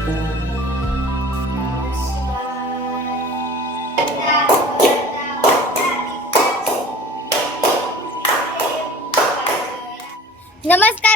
नमस्कार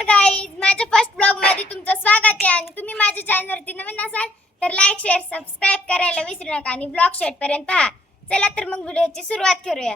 गाईज माझ्या फर्स्ट ब्लॉगमध्ये तुमचं स्वागत आहे आणि तुम्ही माझ्या चॅनलवरती नवीन असाल तर लाईक शेअर सबस्क्राईब करायला विसरू नका आणि ब्लॉग शेअर पर्यंत पहा. चला तर मग व्हिडिओची सुरुवात करूया.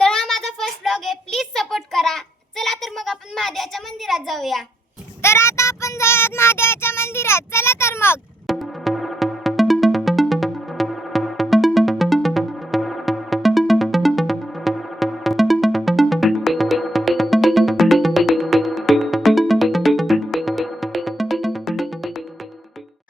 तर हा माझा फर्स्ट ब्लॉग आहे प्लीज सपोर्ट करा. चला तर मग आपण महादेवाच्या मंदिरात जाऊया. तर आता आपण जाऊयात महादेवाच्या मंदिरात. चला तर मग.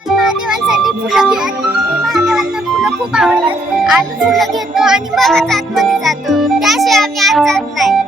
महादेवांसाठी फुलं घेत महादेवांना फुलं खूप आवडतात. आम्ही फुलं घेतो आणि मगच आतमध्ये जातो. त्याशिवाय आम्ही आत जात नाही.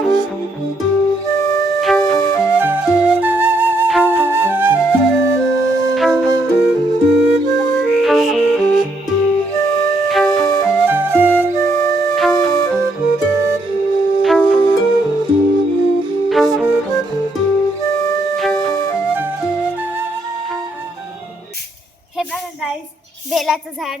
बेलाचं झाड.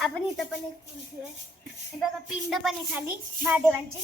आपण इथं पण एक फुल ठेवूया. हे बघा पिंड पण आहे खाली महादेवांची.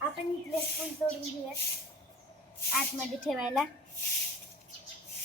आपण इथले फुल तोडून घेऊयात आतमध्ये ठेवायला.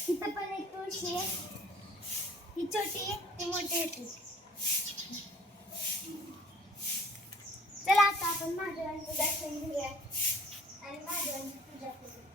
इथं पण एक तुळशी आहे. ही छोटी आहे ती मोठी होती चला आता आपण महादेवांचं दर्शन घेऊया. आणि महादेवांची पूजा करूया.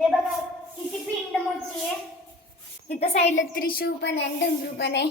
हे बघा किती पिंड मोठी आहे. तिथं साईडला त्रिशूळ पण आहे आणि डमरू पण आहे.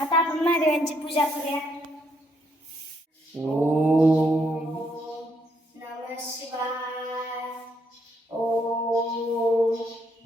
आता आपण महादेवांची पूजा करूया.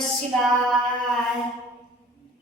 Shivaya.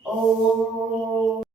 Om.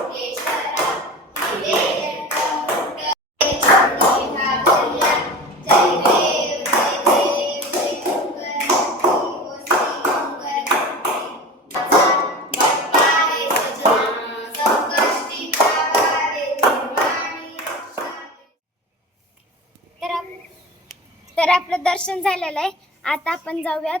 तर आपलं दर्शन झालेलं आहे. आता आपण जाऊयात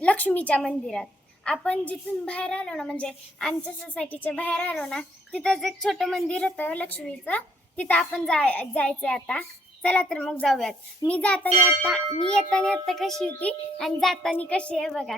लक्ष्मीच्या मंदिरात. आपण जिथून बाहेर आलो ना म्हणजे आमच्या सोसायटीच्या बाहेर आलो ना तिथंच एक छोटं मंदिर होतं लक्ष्मीचं. तिथं आपण जाय जायचंय आता. चला तर मग जाऊयात. मी जाताना आता मी येताना आता कशी होती आणि जाताना कशी आहे बघा.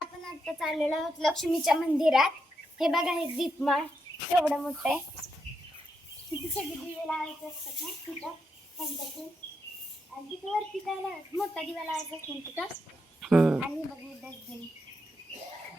आपण आता चाललेलो आहोत लक्ष्मीच्या मंदिरात. हे बघा हे दीपमाळ. केवढं मोठं आहे. तिथे सगळे दिवे लावायचे असतात ना तिथं. आणि तिथं वरती काय लावायचं मोठा दिवा लावायचा असतो ना तिथं आणि बघ डस्टबिन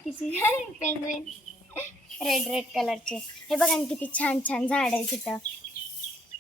किती पेंगवेन रेड रेड कलरचे हे बघा ना किती छान छान झाड आहे तिथं.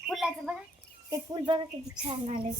फुलाचं बघा. ते फुल बघा किती छान आले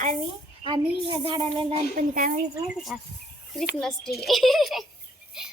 आणि आम्ही या झाडाला लहानपणी काय म्हणायचं माहिती का? क्रिसमस ट्री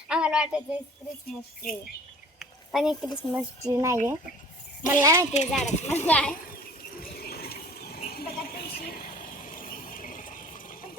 आम्हाला वाटायचं क्रिसमस ट्री पण एक क्रिसमस ट्री नाही आहे मला माहिती झाडात मला आहे बघा तुळशी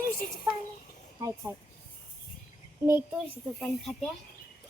तुळशीची पानं आहेत आहेत मी एक तुळशीचं पण खाते.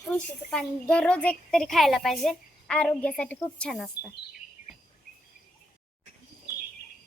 तुळशीचं पान दररोज एक तरी खायला पाहिजे. आरोग्यासाठी खूप छान असतं.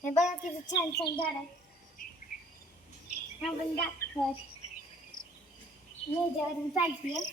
हे बघा किती छान छान झाड आहे. हा पण मेजावरून चालतीये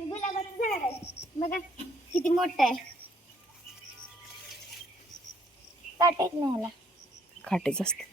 गुलाबाचं झाड आहे. बघा किती मोठं आहे. काटेच नाही ह्याला खाटेच असते.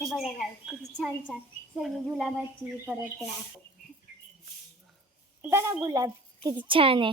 हे बघा काय किती छान छान. सगळी गुलाबाची परत ते बघा गुलाब किती छान आहे.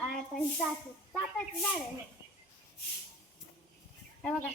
आपण चाफे चाफ्याचं झाड आहे हे. बघा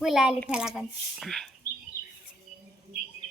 फुलं आली त्याला पण.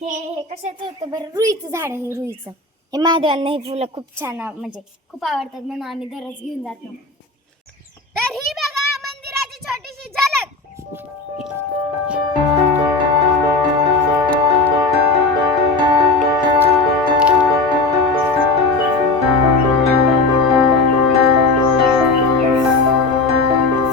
हे हे कशाचं होतं बरं? रुईचं झाड आहे रुईचं. हे महादेवांना हे फुलं खूप छान म्हणजे खूप आवडतात म्हणून आम्ही दररोज घेऊन जातो.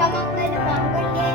ಕಮಕ್ನದು ಮಾಂಗಲ್ಯೆ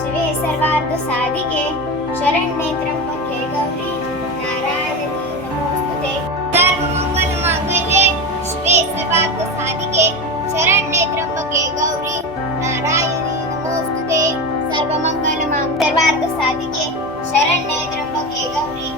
ಶಿವೆ ಸರ್ವಾರ್ಥ ಸಾಧಿಕೆ ಶರಣ ನೇತ್ರಮ್ಮಕ್ಕೆ ಗೌರಿ, ನಾರಾಯಣಿ ನಮೋಸ್ತುತೆ. ಸರ್ವಮಂಗಲ ಮಾಂಗಲ್ಯೆ ಶಿವೆ ಸರ್ವಾರ್ಥ ಸಾಧಿಕೆ ಶರಣ ನೇತ್ರಮ್ಮಕ್ಕೆ ಗೌರಿ, ನಾರಾಯಣಿ ನಮೋಸ್ತುತೆ. ಸರ್ವಮಂಗಲ ಮಾಂ ಸರ್ವಾರ್ಥ ಸಾಧಿಕೆ ಶರಣ ಗೌರಿ.